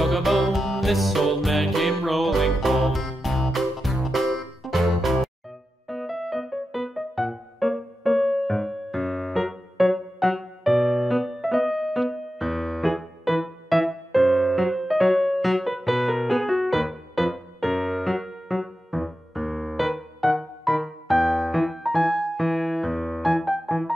dog a bone. This old man came rolling